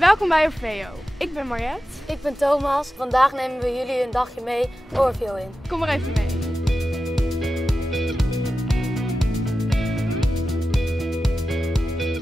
Welkom bij Orfeo. Ik ben Mariette. Ik ben Thomas. Vandaag nemen we jullie een dagje mee Orvio in. Kom maar even mee.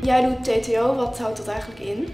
Jij doet TTO, wat houdt dat eigenlijk in?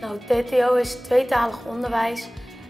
Nou, TTO is tweetalig onderwijs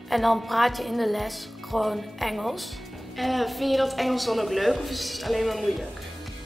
en dan praat je in de les gewoon Engels. Uh, vind je dat Engels dan ook leuk of is het alleen maar moeilijk?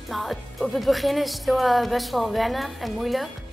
Nou, het, op het begin is het uh, best wel wennen en moeilijk.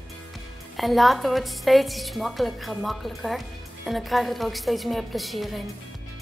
En later wordt het steeds iets makkelijker en makkelijker. En dan krijg je er ook steeds meer plezier in.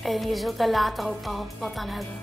En je zult er later ook wel wat aan hebben.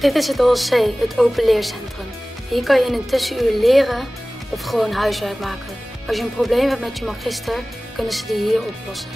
Dit is het OLC, het Open Leercentrum. Hier kan je in een tussenuur leren of gewoon huiswerk maken. Als je een probleem hebt met je magister, kunnen ze die hier oplossen.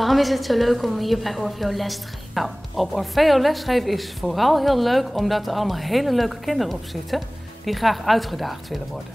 Waarom is het zo leuk om hier bij Orfeo les te geven? Nou, op Orfeo lesgeven is vooral heel leuk omdat er allemaal hele leuke kinderen op zitten die graag uitgedaagd willen worden.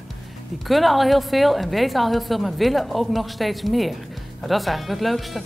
Die kunnen al heel veel en weten al heel veel, maar willen ook nog steeds meer. Nou, dat is eigenlijk het leukste.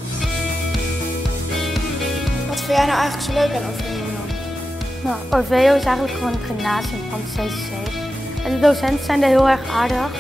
Wat vind jij nou eigenlijk zo leuk aan Orfeo dan? Nou, Orfeo is eigenlijk gewoon een gymnasium van de CCC. En de docenten zijn er heel erg aardig.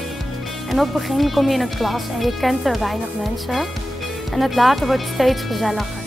En op het begin kom je in een klas en je kent er weinig mensen. En het later wordt steeds gezelliger.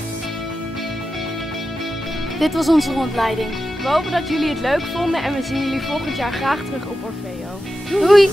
Dit was onze rondleiding. We hopen dat jullie het leuk vonden en we zien jullie volgend jaar graag terug op Orfeo. Doei!